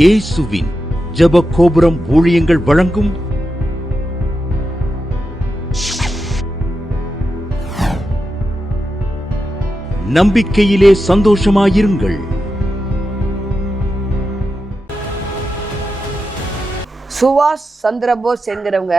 இயேசுவின் ஜப கோபுரம் ஊழியங்கள் வழங்கும் நம்பிக்கையிலே சந்தோஷமாயிருங்கள். சுவாஸ் சந்திரபோஸ் என்கிறவங்க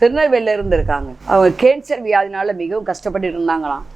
திருநெல்வேலியில் இருந்திருக்காங்க. அவங்க கேன்சர் வியாதினால மிகவும் கஷ்டப்பட்டு இருந்தாங்களாம்.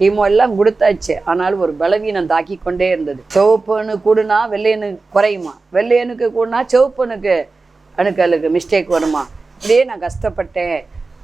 கீமோ எல்லாம் கொடுத்தாச்சு. ஆனாலும் ஒரு பலவீனம் தாக்கி கொண்டே இருந்தது. சிவப்பனு கூடுனா வெள்ளையனு குறையுமா? வெள்ளையனுக்கு கூடுனா சிவப்பனுக்கு அணுக்களுக்கு மிஸ்டேக் வருமா? இப்படியே நான் கஷ்டப்பட்டேன்.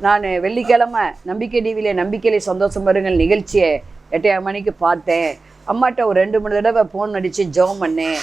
நான் வெள்ளிக்கிழமை நம்பிக்கை டிவியிலே நம்பிக்கையிலே சந்தோஷம் வருங்கள் நிகழ்ச்சியை எட்டையா மணிக்கு பார்த்தேன். அம்மாட்ட ஒரு ரெண்டு மூணு தடவை ஃபோன் அடித்து ஜோம் பண்ணேன்.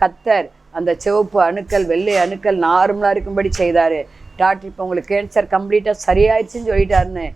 கத்தர் அந்த சிவப்பு அணுக்கள் வெள்ளை அணுக்கள் நார்மலாக இருக்கும்படி செய்தார். டாக்டர் இப்போ உங்களுக்கு கேன்சர் கம்ப்ளீட்டாக சரியாயிடுச்சுன்னு சொல்லிட்டாருன்னு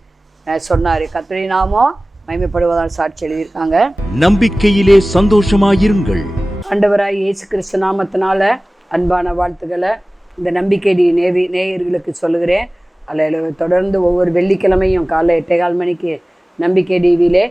சொன்னார். கத்திரி நாமோ மகிமைப்படுவதால் சாட்சி எழுதியிருக்காங்க. நம்பிக்கையிலே சந்தோஷமாயிருங்கள். ஆண்டவராய் இயேசு கிறிஸ்து நாமத்தினால அன்பான வாழ்த்துக்களை இந்த நம்பிக்கை டி நேவி நேயர்களுக்கு சொல்லுகிறேன். அதில் தொடர்ந்து ஒவ்வொரு வெள்ளிக்கிழமையும் காலை எட்டேகால் மணிக்கு நம்பிக்கை டிவியிலே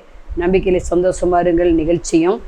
நம்பிக்கையிலே சந்தோஷமா இருங்கள் நிகழ்ச்சியும்.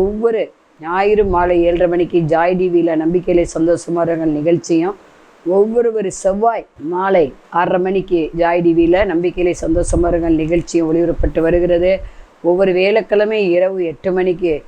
ஒவ்வொரு ஞாயிறு மாலை ஏழரை மணிக்கு ஜாய் டிவியில் நம்பிக்கையிலே சந்தோஷமா இருங்கள் நிகழ்ச்சியும். ஒவ்வொரு ஒரு செவ்வாய் மாலை ஆறரை மணிக்கு ஜாய் டிவியில் நம்பிக்கையிலே சந்தோஷமாக இருங்கள். நிகழ்ச்சியும் ஒளிபரப்பட்டு வருகிறது. ஒவ்வொரு வேலைக்கிழமை இரவு எட்டு மணிக்கு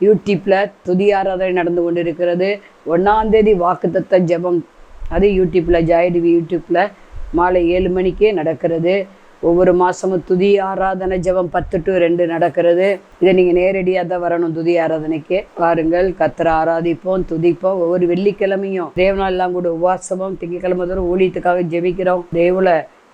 யூடியூப்பில் துதி ஆராதனை நடந்து கொண்டிருக்கிறது. ஒன்றாந்தேதி வாக்குத்தத்த ஜெபம். அது யூடியூப்பில் ஜாய் டிவி யூடியூப்பில் மாலை ஏழு மணிக்கே நடக்கிறது. ஒவ்வொரு மாதமும் துதி ஆராதனை ஜெபம் பத்து டு ரெண்டு நடக்கிறது. இதை நீங்கள் நேரடியாக தான் வரணும் துதி ஆராதனைக்கு. பாருங்கள் கத்திர ஆராதிப்போம் துதிப்போம். ஒவ்வொரு வெள்ளிக்கிழமையும் தேவநாள் எல்லாம் கூட உபாசமும் திங்கக்கிழமை தோறும் ஊழியத்துக்காக ஜெபிக்கிறோம். தேவல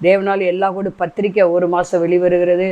தேவநாள் எல்லாம் கூட பத்திரிக்கை ஒரு மாதம் வெளிவருகிறது.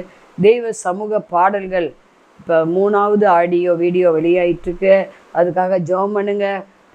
தெய்வ சமூக பாடல்கள் இப்போ மூணாவது ஆடியோ வீடியோ வெளியாயிட்டிருக்கு. அதுக்காக ஜெபம் பண்ணுங்க.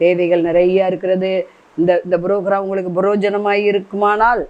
தேவைகள் நிறையா இருக்கிறது. இந்த இந்த ப்ரோக்ராம் உங்களுக்கு புரோஜனமாக இருக்குமானால்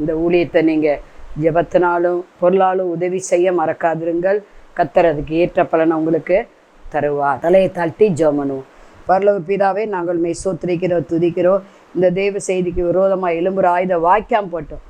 இந்த ஊழியத்தை நீங்கள் ஜெபத்தினாலும் பொருளாலும் உதவி செய்ய மறக்காதிருங்கள். கத்தர் அதுக்கு ஏற்ற பலனை உங்களுக்கு தருவார். தலையை தாழ்த்தி ஜோமனும் பண்ணுவோம். பிதாவே நாங்கள் மெய் சோத்திரிக்கிறோம் துதிக்கிறோம். இந்த தெய்வ செய்திக்கு விரோதமாக எலும்புற ஆயுத வாய்க்காம் போட்டோம்.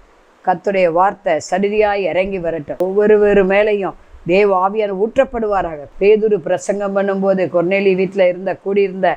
கத்துடைய வார்த்தை சடுதியாய் இறங்கி வரட்டும். ஒவ்வொருவரு மேலேயும் தேவ ஆவியான ஊற்றப்படுவாராக. பேதுரு பிரசங்கம் பண்ணும்போது கொர்நேலி வீட்டில் இருந்த கூடியிருந்த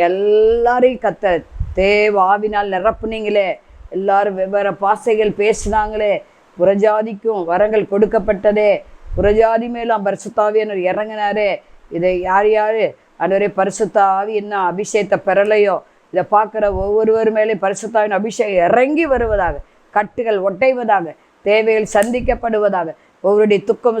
எல்லாரையும் கத்த தேவ ஆவினால் நிரப்புனீங்களே. எல்லாரும் வெவ்வேறு பாசைகள் பேசினாங்களே. புறஜாதிக்கும் வரங்கள் கொடுக்கப்பட்டதே. புறஜாதி மேலும் பரிசுத்தாவியனர் இறங்கினாரே. இதை யார் யார்? அன்றைய பரிசுத்தாவி என்ன அபிஷேகத்தை பெறலையோ? இதை பார்க்குற ஒவ்வொருவர் மேலேயும் பரிசுத்தாவின் அபிஷேகம் இறங்கி வருவதாக கட்டுகள் ஒட்டைவதாக தேவைகள் சந்திக்கப்படுவதாக ஒவ்வொருடைய துக்கம்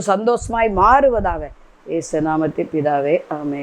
சந்தோஷமாய் மாறுவதாக இயேசு நாமத்தை பிதாவே ஆமே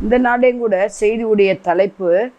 இந்த நாளையும் கூட செய்தியுடைய தலைப்பு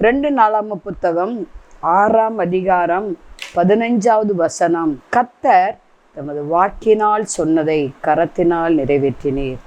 ரெண்டு நாளாம புத்தகம் ஆறாம் அதிகாரம் பதினைஞ்சாவது வசனம் கத்தர் தமது வாக்கினால் சொன்னதை கரத்தினால் நிறைவேற்றினீர்.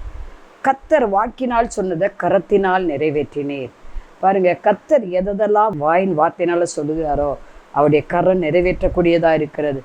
கத்தர் வாக்கினால் சொன்னதை கரத்தினால் நிறைவேற்றினீர். பாருங்க கத்தர் எதெல்லாம் வாயின் வார்த்தையினால சொல்லுகிறாரோ அவருடைய கரம் நிறைவேற்றக்கூடியதா இருக்கிறது.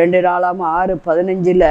ரெண்டு நாளாம ஆறு பதினஞ்சில்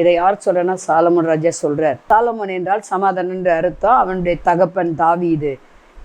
இதை யார் சொல்றேன்னா சாலமன் ராஜா சொல்றார். சாலமன் என்றால் சமாதானம் என்று அர்த்தம் அவனுடைய தகப்பன் தாவீது.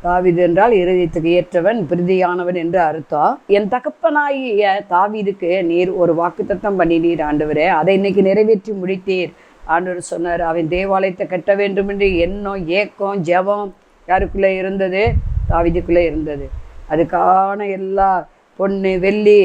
தாவீது என்றால் இருதயத்துக்கு ஏற்றவன் பிரிதியானவன் என்று அர்த்தம். என் தகப்பனாகிய தாவீதுக்கு நீர் ஒரு வாக்குத்தத்தம் பண்ணினீர் ஆண்டவரே. அதை இன்னைக்கு நிறைவேற்றி முடித்தீர். ஆண்டவர் சொன்னார் அவன் தேவாலயத்தை கட்ட வேண்டும் என்று எண்ணம் ஏக்கம் ஜெபம் யாருக்குள்ளே இருந்தது? தாவீதுக்குள்ளே இருந்தது. அதுக்கான எல்லா பொண்ணு வெள்ளி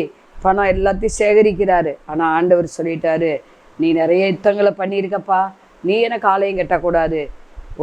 பணம் எல்லாத்தையும் சேகரிக்கிறாரு. ஆனால் ஆண்டவர் சொல்லிட்டாரு நீ நிறைய யுத்தங்களை பண்ணியிருக்கப்பா. நீ எனக்கு ஆலயம் கட்டக்கூடாது.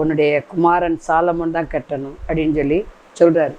உன்னுடைய குமாரன் சாலமோன் தான் கட்டணும் அப்படின்னு சொல்லி சொல்கிறாரு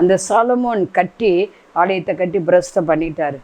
அந்த சாலமோன் கட்டி ஆலயத்தை கட்டி பிரஸ்தம் பண்ணிட்டார்.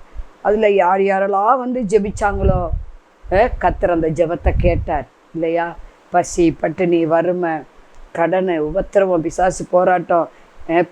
அதில் யார் யாரெல்லாம் வந்து ஜெபிச்சாங்களோ கத்துற அந்த ஜெபத்தை கேட்டார். இல்லையா? பசி பட்டினி வறுமை கடனை உபத்திரவம் பிசாசு போராட்டம்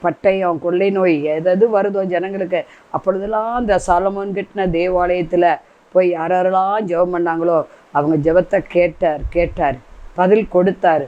பட்டயம் கொள்ளை நோய் எதாவது வருதோ ஜனங்களுக்கு அப்பொழுதெல்லாம் அந்த சாலமோன் கட்டின தேவாலயத்தில் போய் யாரெல்லாம் ஜெபம் பண்ணாங்களோ அவங்க ஜெபத்தை கேட்டார் கேட்டார். பதில் கொடுத்தார்.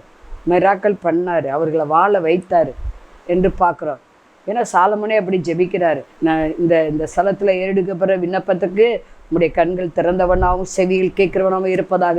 மெராக்கள் பண்ணார் அவர்களை வாழ வைத்தார் என்று பார்க்குறோம். ஏன்னா சாலமனே அப்படி ஜெபிக்கிறார். நான் இந்த இந்த ஸ்தலத்தில் ஏறெடுக்கப்படுற விண்ணப்பத்துக்கு உம்முடைய கண்கள் திறந்தவனாகவும் செவியில் கேட்குறவனாகவும் இருப்பதாக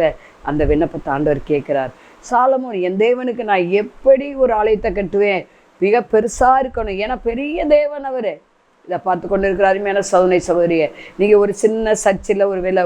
அந்த விண்ணப்பத்தை ஆண்டவர் கேட்கிறார். சாலமோன் என் தேவனுக்கு நான் எப்படி ஒரு ஆலயத்தை கட்டுவேன்? மிக பெருசாக இருக்கணும். ஏன்னா பெரிய தேவன் அவர். இதை பார்த்து கொண்டு இருக்கிற அருமையான சோதனை சகோதரிய நீங்கள் ஒரு சின்ன சர்ச்சில் ஒரு விலை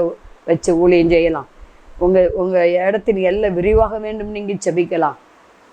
வச்சு ஊழியம் செய்யலாம். உங்கள் உங்கள் இடத்தின் எல்லாம் விரிவாக வேண்டும். நீங்கள் செபிக்கலாம்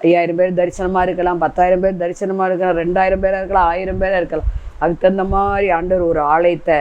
ஐயாயிரம் பேர் தரிசனமாக இருக்கலாம் பத்தாயிரம் பேர் தரிசனமாக இருக்கலாம் ரெண்டாயிரம் பேராக இருக்கலாம் ஆயிரம் பேராக இருக்கலாம். அதுக்கு தகுந்த மாதிரி ஆண்டவர் ஒரு ஆலயத்தை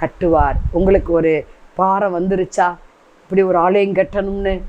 கட்டுவார். உங்களுக்கு ஒரு பாறை வந்துருச்சா? இப்படி ஒரு ஆலயம் கட்டணும்னு?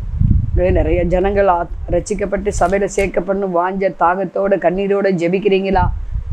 நிறைய ஜனங்கள் ஆத்- சபையில் சேர்க்கப்படணும் வாஞ்ச தாகத்தோட கண்ணீரோட ஜெபிக்கிறீங்களா?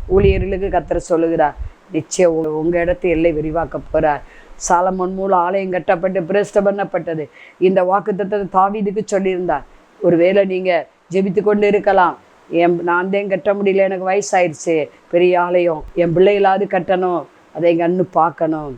ஊழியர்களுக்கு கத்துற சொல்லுகிறார். நிச்சயம் உங்கள் உங்கள் இடத்து எல்லை விரிவாக்க போகிறார் சாலமன் மூலம் ஆலயம் கட்டப்பட்டு பிரதிஷ்டை பண்ணப்பட்டது. இந்த வாக்குத்தத்தத்தை தாவீதுக்கு சொல்லியிருந்தார். ஒருவேளை நீங்கள் ஜெபித்து கொண்டு இருக்கலாம் என் நான் தான் கட்ட முடியல எனக்கு வயசாயிருச்சு. பெரிய ஆலயம். என் பிள்ளைகளாவது கட்டணும். அதை என் அண்ணு பார்க்கணும்.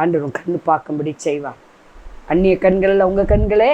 ஆண்டவரும் கண்ணு பார்க்கும்படி செய்வார். அந்நிய கண்களில் உங்கள் கண்களே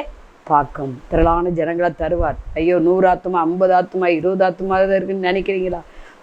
பார்க்கும். திரளான ஜனங்களை தருவார். ஐயோ நூறு ஆத்துமா ஐம்பது ஆத்துமா இருபது ஆத்துமா தான் இருக்குன்னு நினைக்கிறீங்களா?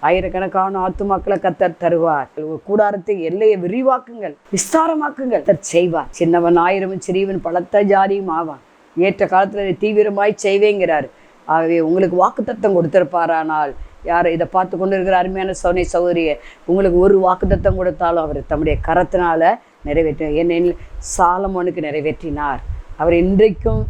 ஆயிரக்கணக்கான ஆத்துமாக்களை கத்தர் தருவார். கூடாரத்தை எல்லையை விரிவாக்குங்கள். விஸ்தாரமாக்குங்கள். கத்தர் செய்வார். சின்னவன் ஆயிரமும் சிறியவன் பலத்த ஜாதியும் ஆவான். ஏற்ற காலத்தில் தீவிரமாய் செய்வேங்கிறார். ஆகவே உங்களுக்கு வாக்குத்தத்தம் கொடுத்திருப்பாரானால் யார் இதை பார்த்து கொண்டு இருக்கிற அருமையான சோனை சௌகரிய உங்களுக்கு ஒரு வாக்குத்தத்தம் கொடுத்தாலும் அவர் தம்முடைய கரத்தினால் நிறைவேற்ற ஏனெனில் சாலமோனுக்கு நிறைவேற்றினார். அவர் இன்றைக்கும்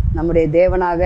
நம்முடைய தேவனாக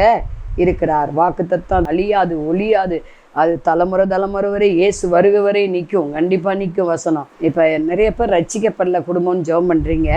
இருக்கிறார். வாக்குத்தத்தம் அழியாது ஒழியாது. அது தலைமுறை தலைமுறை வரை இயேசு வருக வரை நிற்கும். கண்டிப்பாக நிற்கும் வசனம். இப்போ நிறைய பேர் ரட்சிக்கப்படல குடும்பம்னு ஜெபம் பண்ணுறீங்க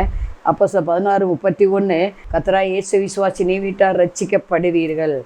அப்போ சார் பதினாறு முப்பத்தி ஒன்று கத்தரா இயேசு விசுவாசி நீ வீட்டார் ரட்சிக்கப்படுவீர்கள்.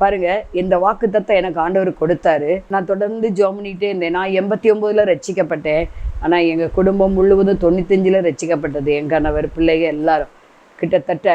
பாருங்க இந்த வாக்குத்தத்தை எனக்கு ஆண்டவர் கொடுத்தாரு. நான் தொடர்ந்து ஜெபம் பண்ணிக்கிட்டே இருந்தேன். நான் எண்பத்தி ஒம்போதில் ரசிக்கப்பட்டேன் ஆனால் எங்கள் குடும்பம் முழுவதும் தொண்ணூத்தஞ்சில் ரட்சிக்கப்பட்டது. என் கணவர் பிள்ளைகள் எல்லாரும். கிட்டத்தட்ட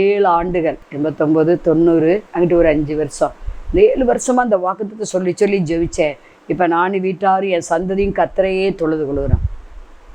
ஏழு ஆண்டுகள். எண்பத்தொம்போது தொண்ணூறு அங்கிட்டு ஒரு அஞ்சு வருஷம். இந்த ஏழு வருஷமாக அந்த வாக்குத்தத்தை சொல்லி சொல்லி ஜெபிச்சேன். இப்போ நான் வீட்டார் என் சந்ததியும் கத்தரையே தொழுது கொள்கிறோம்.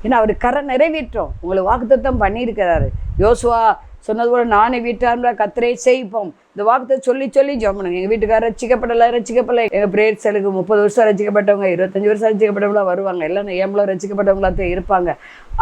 ஏன்னா அவர் கரை நிறைவேற்றும். உங்களை வாக்குத்தத்தம் பண்ணியிருக்கிறாரு. யோசுவா சொன்னது போல நானே வீட்டார்ல கத்திரை செய்ப்போம் இந்த வாக்கத்தை சொல்லி சொல்லி ஜெபம். எங்கள் வீட்டுக்காரர் ரசிக்கப்படலை ரசிக்கப்படலை. எங்கள் பிரேயர் செலுக்கு முப்பது வருஷம் ரசிக்கப்பட்டவங்க இருபத்தஞ்சி வருஷம் ரசிக்கப்பட்டவங்களா வருவாங்க. எல்லாம் ஏம்பளம் ரசிக்கப்பட்டவங்களா தான் இருப்பாங்க.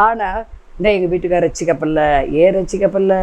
ஆனால் இந்த எங்கள் வீட்டுக்காரர் ரசிக்கப்படல ஏன் ரசிக்கப்படல?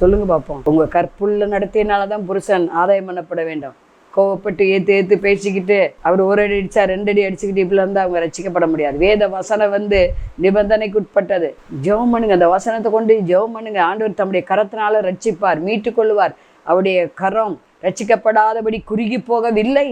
சொல்லுங்க பார்ப்போம் உங்கள் கற்புள்ள நடத்தியனால தான் புருஷன் ஆதாயம் பண்ணப்பட வேண்டும். கோவப்பட்டு ஏத்து ஏத்து பேசிக்கிட்டு அவர் ஒரு அடி அடிச்சா ரெண்டு அடி அடிச்சுக்கிட்டு இப்படி இருந்தால் அவங்க ரசிக்கப்பட முடியாது. வேத வசனம் வந்து நிபந்தனைக்கு உட்பட்டது ஜெபம் பண்ணுங்க. அந்த வசனத்தை கொண்டு ஜெபம் பண்ணுங்க. ஆண்டவர் தம்முடைய கரத்தினால ரட்சிப்பார் மீட்டு கொள்வார் அவருடைய கரம் ரட்சிக்கப்படாதபடி குறுகி போகவில்லை.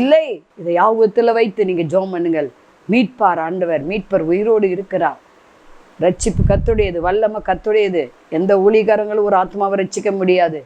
இல்லை. இதை யாபத்தில் வைத்து நீங்கள் ஜெபம் பண்ணுங்கள். மீட்பார் ஆண்டவர். மீட்பர் உயிரோடு இருக்கிறார். ரட்சிப்பு கத்துடையது. வல்லமை கத்துடையது. எந்த ஊழிகாரங்களும் ஒரு ஆத்மாவை ரட்சிக்க முடியாது.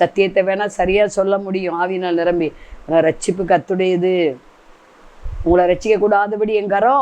சத்தியத்தை வேணால் சரியாக சொல்ல முடியும். ஆவினால் நிரம்பி. ஆனால் ரட்சிப்பு கத்துடையது. உங்களை ரட்சிக்கக்கூடாதபடி எங்காரோ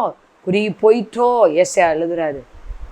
குறுகி போயிட்டோ ஏசையா எழுதுறாரு.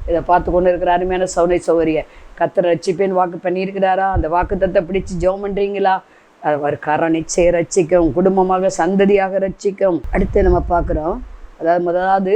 இதை பார்த்து கொண்டு இருக்கிற அருமையான சௌனை சௌகரிய. கத்தர் ரட்சிப்பேன் வாக்கு பண்ணியிருக்கிறாரா? அந்த வாக்குத்தத்தை பிடிச்சு ஜெபம் பண்ணுறீங்களா அவர் கரம் நிச்சயம் ரட்சிக்கும். குடும்பமாக சந்ததியாக ரட்சிக்கும். அடுத்து நம்ம பார்க்குறோம். அதாவது முதலாவது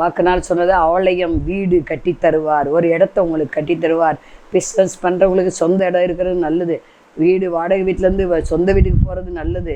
வாக்குனால் சொன்னது ஆலயம் வீடு கட்டி தருவார் ஒரு இடத்த உங்களுக்கு கட்டி தருவார் பிஸ்னஸ் பண்ணுறவங்களுக்கு சொந்த இடம் இருக்கிறது நல்லது. வீடு வாடகை வீட்டிலேருந்து சொந்த வீட்டுக்கு போகிறது நல்லது.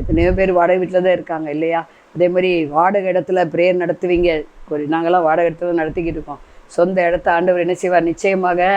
எத்தனையோ பேர் வாடகை வீட்டில் தான் இருக்காங்க இல்லையா? அதே மாதிரி வாடகை இடத்துல ப்ரேயர் நடத்துவீங்க. ஒரு நாங்களாம் வாடகை இடத்துல நடத்திக்கிட்டு இருக்கோம். சொந்த இடத்த ஆண்டவர் என்ன செய்வார்? நிச்சயமாக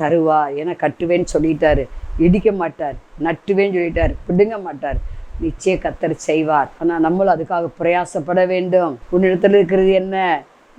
தருவா என கட்டுவேன்னு சொல்லிட்டாரு. இடிக்க மாட்டார் நட்டுவேன்னு சொல்லிட்டார் பிடுங்க மாட்டார். நிச்சய கத்தர் செய்வார். ஆனால் நம்மளும் அதுக்காக பிரயாசப்பட வேண்டும். உன்னிடத்தில் இருக்கிறது என்ன?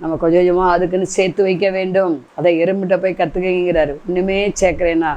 நம்ம கொஞ்சம் கொஞ்சமாக அதுக்குன்னு சேர்த்து வைக்க வேண்டும். அதை எறும்பிட்ட போய் கற்றுக்கங்கிறாரு இன்னுமே சேர்க்குறேன்னா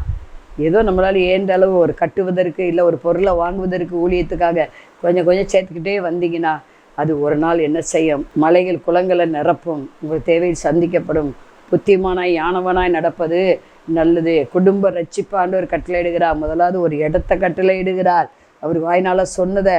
ஏதோ நம்மளால் ஏண்ட அளவு ஒரு கட்டுவதற்கு இல்லை ஒரு பொருளை வாங்குவதற்கு ஊழியத்துக்காக கொஞ்சம் கொஞ்சம் சேர்த்துக்கிட்டே வந்தீங்கன்னா அது ஒரு நாள் என்ன செய்யும்? மலைகள் குளங்களை நிரப்பும். உங்கள் தேவையில் சந்திக்கப்படும். புத்திமானாய் யானவனாய் நடப்பது நல்லது. குடும்ப ரட்சிப்பாண்டு கட்டளையிடுகிறார் முதலாவது ஒரு இடத்த கட்டளையிடுகிறார் அவர் வாய்னால் சொன்னதை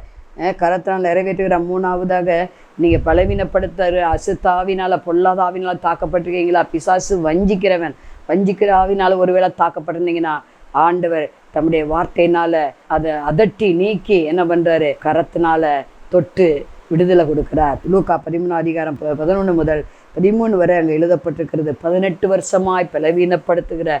கரத்தினால் நிறைவேற்றுகிறார். மூணாவதாக நீங்கள் பலவீனப்படுத்துற அசுத்தாவினால் பொல்லாத ஆவினால் தாக்கப்பட்டிருக்கீங்களா? பிசாசு வஞ்சிக்கிறவன். வஞ்சிக்கிற ஆவினால் ஒருவேளை தாக்கப்பட்டிருந்தீங்கன்னா ஆண்டவர் தம்முடைய வார்த்தையினால அதை அதட்டி நீக்கி என்ன பண்றாரு? கரத்தினால தொட்டு விடுதலை கொடுக்கிறார். லூக்கா பதிமூணு அதிகாரம் ப- பதினொன்று முதல் பதிமூணு வரை அங்கே எழுதப்பட்டிருக்கிறது. பதினெட்டு வருஷமாய் பலவீனப்படுத்துகிற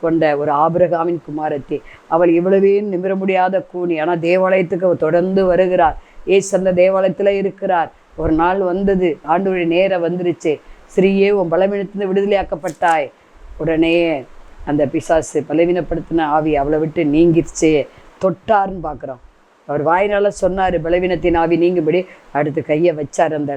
கொண்ட ஒரு ஆபிரகாமின் குமாரத்தி. அவள் இவ்வளவே நிமிர முடியாத கூனி. ஆனால் தேவாலயத்துக்கு அவள் தொடர்ந்து வருகிறார் ஏசு அந்த தேவாலயத்தில் இருக்கிறார். ஒரு நாள் வந்தது. ஆண்டவருடைய நேரம் வந்துருச்சு. சிறியே உன் பலவீனத்திலிருந்து விடுதலையாக்கப்பட்டாய். உடனே அந்த பிசாசு பலவீனப்படுத்தின ஆவி அவளை விட்டு நீங்கிருச்சு. தொட்டார்னு பார்க்குறோம். அவர் வாயினால் சொன்னார் பலவீனத்தின் ஆவி நீங்கும்படி. அடுத்து கையை வச்சார் அந்த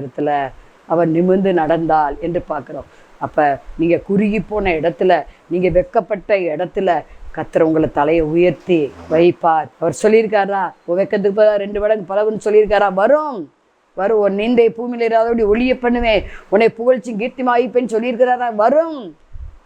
இடத்துல. அவர் நிமிர்ந்து நடந்தாள் என்று பார்க்குறோம். அப்போ நீங்கள் குறுகி போன இடத்துல நீங்கள் வெக்கப்பட்ட இடத்துல கத்தர் உங்களை தலையை உயர்த்தி வைப்பார். அவர் சொல்லியிருக்காரா உன் வெக்கத்துக்கு ரெண்டு மடங்கு பலவுன்னு சொல்லியிருக்காரா? வரும். வரும். உன் நீந்தை பூமியில் இராதபடி ஒளிய பண்ணுவேன். உன்னை புகழ்ச்சி கீர்த்தி மாயிப்பேன்னு சொல்லியிருக்கிறாரா? வரும்.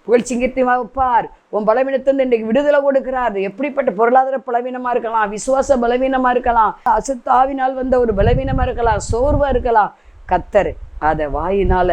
புகழ்ச்சி கீர்த்திமா வைப்பார். உன் பலவீனத்திலிருந்து இன்றைக்கு விடுதலை கொடுக்கிறார். எப்படிப்பட்ட பொருளாதார பலவீனமா இருக்கலாம் விசுவாச பலவீனமா இருக்கலாம் அசுத்தாவினால் வந்த ஒரு பலவீனமா இருக்கலாம் சோர்வா இருக்கலாம். கத்தர் அதை வாயினால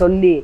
சொல்லி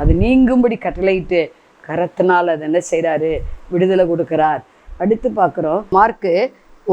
அது நீங்கும்படி கட்டளையிட்டு கரத்தினால் அதை என்ன செய்கிறாரு விடுதலை கொடுக்கிறார். அடுத்து பார்க்குறோம். மார்க்கு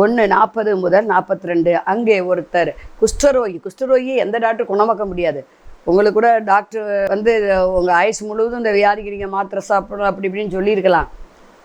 ஒன்று நாற்பது முதல் நாற்பத்தி ரெண்டு அங்கே ஒருத்தர் குஷ்டரோகி குஷ்டரோகி எந்த டாக்டர் குணமாக்க முடியாது. உங்களுக்கு கூட டாக்டர் வந்து உங்கள் ஆயுசு முழுவதும் இந்த வியாதிக்கு நீங்கள் மாத்திரை சாப்பிடணும் அப்படி இப்படின்னு சொல்லியிருக்கலாம்.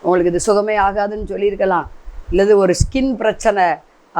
உங்களுக்கு இது சுகமே ஆகாதுன்னு சொல்லியிருக்கலாம். இல்லது ஒரு ஸ்கின் பிரச்சனை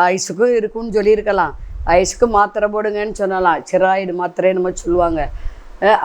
ஆயுசுக்கும் இருக்குன்னு சொல்லியிருக்கலாம். ஆயுசுக்கு மாத்திரை போடுங்கன்னு சொல்லலாம் சிராய்டு மாத்திரை நம்ம சொல்லுவாங்க.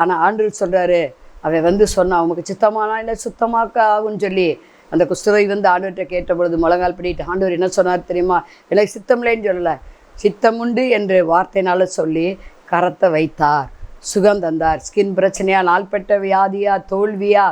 ஆனால் ஆண்டு சொல்கிறாரு அவன் வந்து சொன்னான் உங்களுக்கு சித்தமானா இல்லை சுத்தமாக்க ஆகும்னு சொல்லி. அந்த குஸ்துவை வந்து ஆண்டவர்கிட்ட கேட்ட பொழுது முழங்கால் பிடிட்டு ஆண்டவர் என்ன சொன்னார் தெரியுமா? எனக்கு சித்தமில்லைன்னு சொல்லலை. சித்தமுண்டு என்று வார்த்தையினால சொல்லி கரத்தை வைத்தார். சுகம் தந்தார். ஸ்கின் பிரச்சனையா நாள்பட்ட வியாதியா தோல்வியா?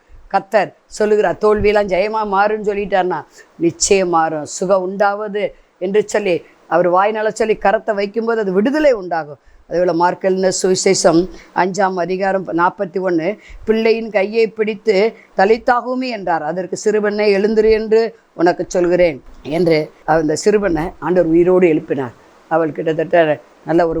கத்தர் சொல்லுகிறார் தோல்வியெல்லாம் ஜெயமா மாறுன்னு சொல்லிட்டார்னா நிச்சயம் மாறும். சுகம் உண்டாவது என்று சொல்லி அவர் வாய்னால சொல்லி கரத்தை வைக்கும்போது அது விடுதலை உண்டாகும். அதேபோல் மார்க்கெல்ன சுவிசேஷம் அஞ்சாம் அதிகாரம் நாற்பத்தி ஒன்று பிள்ளையின் கையை பிடித்து தலித்தாகுமே என்றார். அதற்கு சிறுபெண்ணை எழுந்திரு என்று உனக்கு சொல்கிறேன் என்று அந்த சிறுபெண்ணை ஆண்டவர் உயிரோடு எழுப்பினார். அவள் கிட்டத்தட்ட நல்ல ஒரு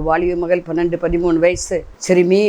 வாலிப மகள் பன்னெண்டு பதிமூணு வயசு. சிறுமி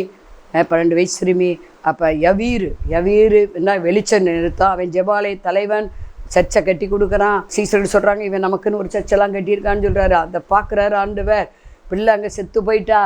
பன்னெண்டு வயசு சிறுமி. அப்போ யவீர் யவீர் என்ன வெளிச்சம் நிறுத்தான் அவன் ஜெபாலய தலைவன் சர்ச்சை கட்டி கொடுக்குறான். சீசர்கள் சொல்கிறாங்க இவன் நமக்குன்னு ஒரு சர்ச்செல்லாம் கட்டியிருக்கான்னு சொல்கிறாரு அதை பார்க்குறாரு ஆண்டவர். பிள்ளை அங்கே செத்து போயிட்டா.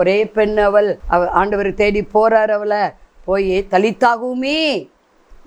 ஒரே பெண் அவள். அவ ஆண்டவர் தேடி போகிறார் அவளை. போய் தலித்தாகுமே.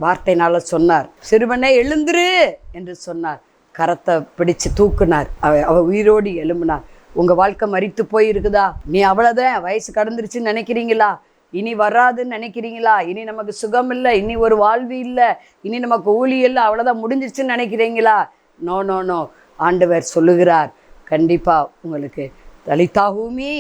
வார்த்தைனால சொன்னார். சிறுவனே எழுந்துரு என்று சொன்னார். கரத்தை பிடிச்சு தூக்குனார். அவ அவ உயிரோடு எழும்பினார். உங்கள் வாழ்க்கை மறித்து போயிருக்குதா? நீ அவ்வளோதான் வயசு கடந்துருச்சுன்னு நினைக்கிறீங்களா? இனி வராதுன்னு நினைக்கிறீங்களா? இனி நமக்கு சுகம் இல்லை இனி ஒரு வாழ்வு இல்லை இனி நமக்கு ஊழி இல்லை அவ்வளோதான் முடிஞ்சிருச்சுன்னு நினைக்கிறீங்களா? நோ நோ நோ ஆண்டவர் சொல்லுகிறார். கண்டிப்பாக உங்களுக்கு தலித்தாகுமே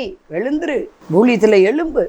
எழுந்துரு. ஊழியத்தில் எலும்பு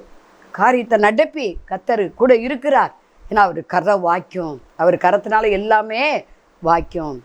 காரியத்தை நடப்பி கத்தரு கூட இருக்கிறார். ஏன்னா அவர் கரை வாக்கியம். அவர் கரத்தினால எல்லாமே வாக்கியம்.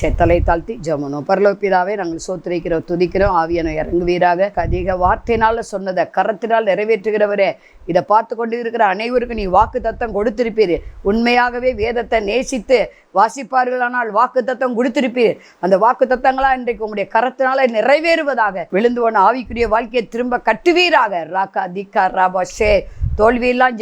செத்தலை தாழ்த்தி ஜமுனோ. பரலோப்பிதாவே நாங்கள் சோத்திரிக்கிறோம் துதிக்கிறோம் ஆவியனோ இறங்குவீராக. அதிக வார்த்தையினால் சொன்னதை கரத்தினால் நிறைவேற்றுகிறவரே இதை பார்த்து கொண்டு இருக்கிற அனைவருக்கும் நீ வாக்கு தத்தம் கொடுத்திருப்பீர். உண்மையாகவே வேதத்தை நேசித்து வாசிப்பார்களானால் வாக்கு தத்தம் கொடுத்திருப்பீர். அந்த வாக்கு தத்தங்களா இன்றைக்கு உங்களுடைய கரத்தினால நிறைவேறுவதாக. விழுந்து போன ஆவிக்குரிய வாழ்க்கையை திரும்ப கட்டுவீராக. ராக்கா திக்கா ராபா ஷே. தோல்வியெல்லாம்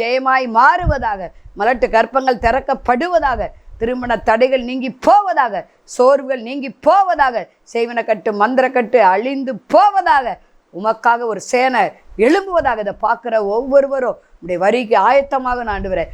ஜெயமாய் மாறுவதாக. மலட்டு கற்பங்கள் திறக்கப்படுவதாக. திருமண தடைகள் நீங்கி போவதாக சோர்வுகள் நீங்கி போவதாக செய்வன கட்டு மந்திர கட்டு அழிந்து போவதாக உமக்காக ஒரு சேனை எழும்புவதாக இதை பார்க்குற ஒவ்வொருவரும் உடைய வரிக்கு ஆயத்தமாக நான் ஆண்டு வரேன்.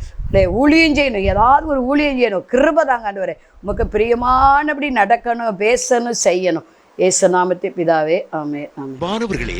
ஊழியம் செய்யணும் ஏதாவது ஒரு ஊழியம் செய்யணும் கிருபதாங்க ஆண்டு வரேன். உமக்கு பிரியமானபடி நடக்கணும் பேசணும் செய்யணும். ஏசு நாமத்தை பிதாவே ஆமே ஆமே மாணவர்களே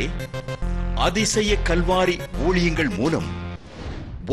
அதிசய கல்வாரி ஊழியங்கள் மூலம்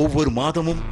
ஒவ்வொரு மாதமும்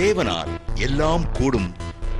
தேவனால் எல்லாம் கூடும்